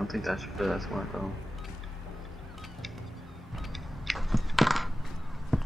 don't think that should fit that smart though.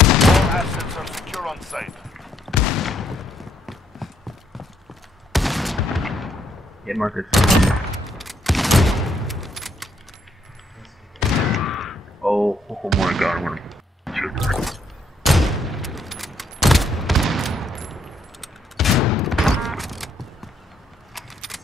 All assets are secure on site. Hit marker. Oh, oh, oh my god, I wanna shoot.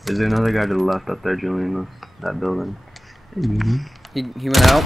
Is there another guy to the left up there, Julian? That building. He, he went out.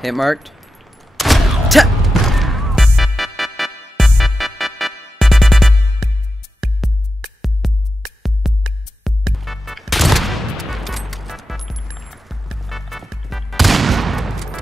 Hit marked.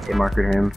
Hit marker him.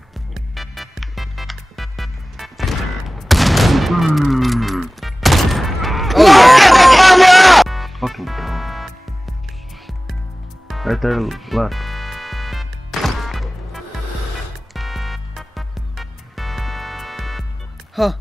Right there, left. Huh.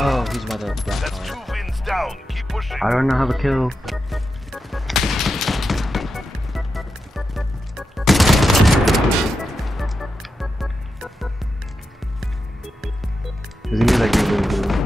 Oh, he's by the black That's two wins down. Keep pushing. I don't know how to kill. Does he need like green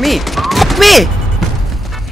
me, me.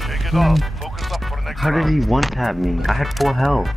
Shake it off. Focus up for next How did round. he one tap me? I had full health.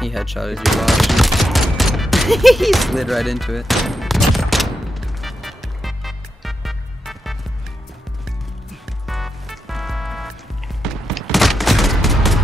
He headshotted you. Watch. he slid right into it.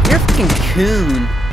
You're a fucking coon.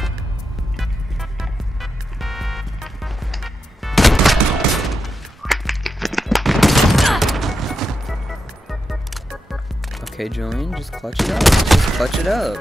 Okay, Julian, just clutch it up. Just clutch it up.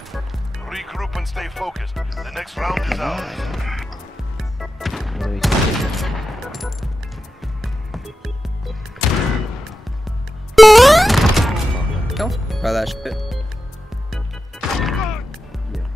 Regroup and stay focused. The next round is ours. What do we see? Don't try that shit.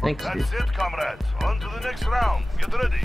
Thanks. That's it, comrades. On to the next round. Get ready.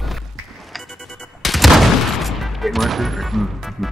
Hit marker? Mm-hmm.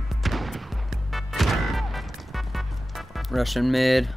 Russian mid.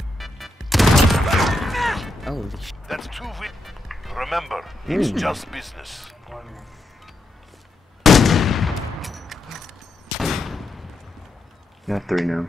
Holy sh That's two wins. Remember, it's hmm. just business. You have three now.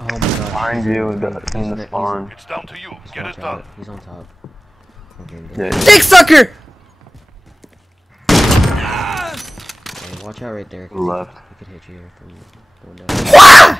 Oh my god. Behind you, in the, He's in in the the- spawn. It's down to you. Get it done. He's on top. Okay, Dick sucker! Watch out right there. 'cause Left. He could hit you from going down.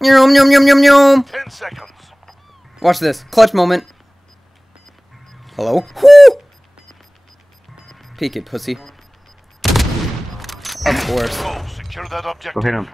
Yum yum yum yum yum. Ten seconds. Watch this. Clutch moment. Hello? Whoo! Peek it, pussy. Of course. Go. Secure that objective. Go hit him.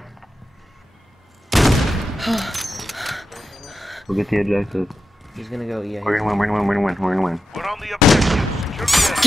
We'll get the objective. He's gonna go, yeah. We're gonna win, we're gonna win, we're gonna win, we're gonna win. We're on the objective. Secure the Fuck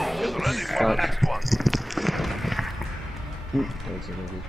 you. A next one. Thanks, Inogi.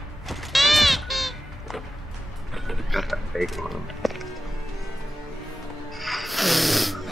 Got that fake on him.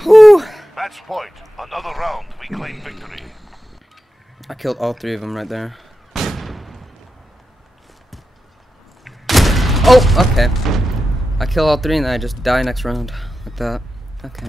Whoo! Match point. Another round. We claim victory. I killed all three of them right there. Oh, okay. I kill all three and then I just die next round. Like that. Okay.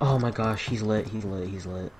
Oh my gosh, he's lit, he's lit, he's lit.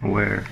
Where?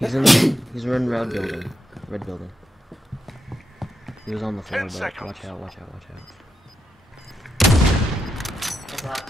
He's in the, he's in red building. Red building. He was on the floor, but watch out, watch out, watch out.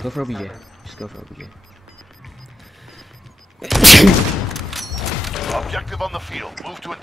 Go for OBJ. Just go for OBJ. Objective on the field. Move to it.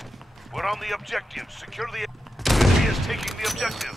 We're on the objective. Secure the. Enemy is taking the objective.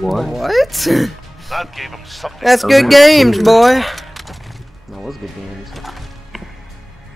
What? What? That gave him something. That's good games, boy. That was good games.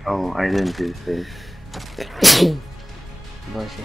Oh, I didn't do safe. Bless you.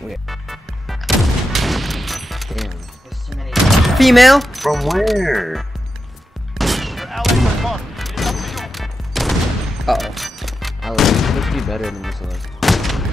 Wait. Damn. Female? From where? Uh oh. Alex, be better than this one.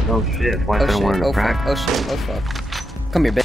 Oh shit, why oh, shit. I in the oh, crack? Fuck. Oh shit, oh fuck. Come here, bitch.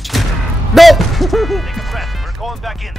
No! Take a breath. We're going back in.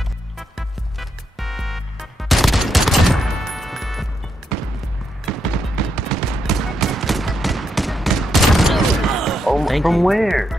Oh, Thank from you. where?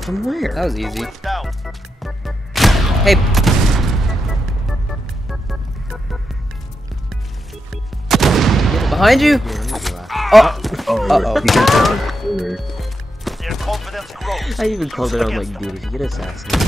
From where? That was easy. Hey. Behind you? Here, let me. Oh. confidence grows. I even called it out like, dude, if you get assassinated.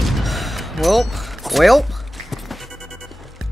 Welp. Welp.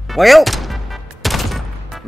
Welp.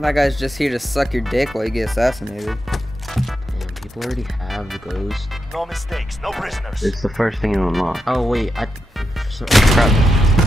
That guy's just here to suck your dick while you get assassinated. Damn, people already have the ghost. No mistakes. No prisoners. It's the first thing you unlock. Oh, wait, I. For some, crap.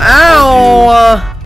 Ow!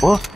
What?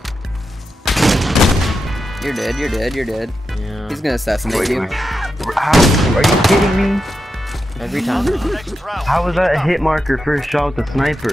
You're dead, you're dead, you're dead. Yeah. He's gonna assassinate Wait, you. wait. How? Are you kidding me? Every time. How was that a hit marker first shot with the sniper?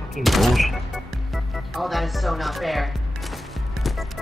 Fucking bullshit. Oh, that is so not fair.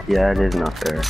Yeah, it is not fair.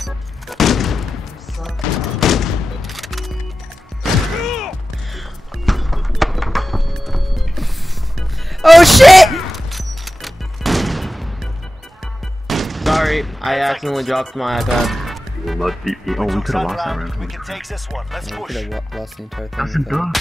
Oh shit! Sorry, I accidentally dropped my iPad. You will not beat me. Oh, we could have lost that We round. can take this one. Let's I push. could have lost the entire thing. That's a duck.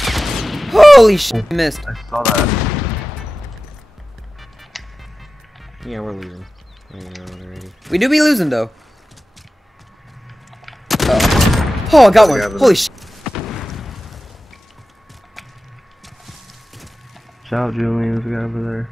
Holy shit, I oh, missed. I saw that. Yeah, we're losing. I know it already. We do be losing though. Oh, oh I got one. Yeah, Holy shit. Shout out Julian, there's a guy over there.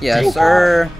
Yes, sir.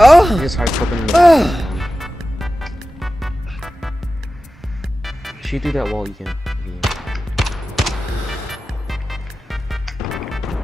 Oh! It's hard flipping the Ugh. Shoot through that wall, you can. You can.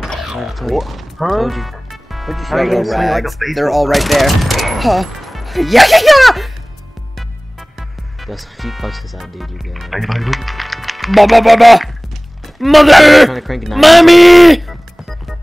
I told you. Huh? Told you. Where'd you How you gonna like a They're all right there. Huh. Yeah, yeah, yeah! That's if you punch this out, dude, you're good. Ba ba ba ba! Mother! to crank a. Mommy!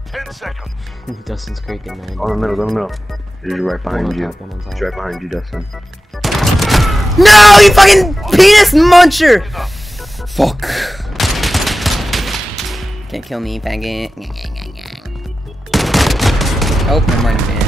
Ten seconds. Dustin's cranking nine. Oh, On the middle, go in the middle. He's right One on behind you. top, one on top. He's right behind you, Dustin. No, you fucking penis muncher! Fuck. Can't kill me, faggot. Oh, never mind, man.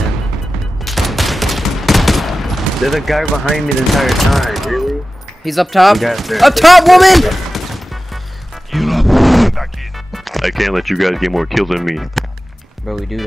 There's a guy behind me the entire time, really? He's up top. You guys there. Up top, woman! You up. Back in. I can't let you guys get more kills than me. Bro, we do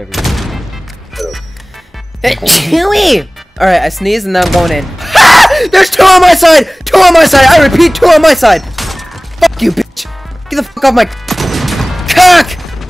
it every time. Hey, Chewy! Alright, I sneeze and now I'm going in. Ha! There's two on my side! Two on my side! I repeat, two on my side! Fuck you, bitch! Get the fuck off my cock!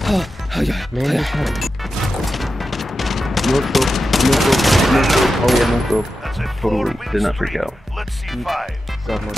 Oh, oh yeah. Man, you're trying to. No scope, no scope, no scope. Oh yeah, no scope. That's it. Totally Four did not freak out. Let's see mm. five. Stuff more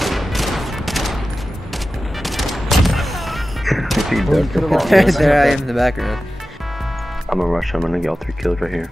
If he you does, could've lost. there, there I am in the background. I'm gonna rush. I'm gonna get all three kills right here.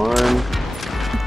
One,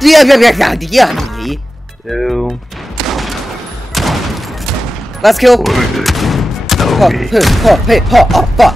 Yeah, yeah, yeah, yeah, yeah. two. Last kill. Oh, Okay. hey, oh, oh, oh, fuck.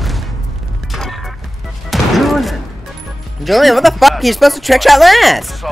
Julian, what the fuck? You're supposed to trick shot last.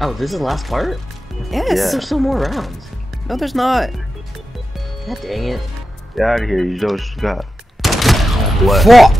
Oh, this is the last part? Yes. Yeah. There's still more rounds. No, there's not. God dang it. Get out of here. You just got. What? Fuck.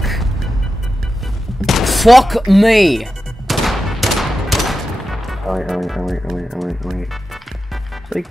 Fuck me. Oh wait, oh wait, oh wait, oh wait, oh wait, oh wait. Like.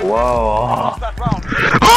Whoa.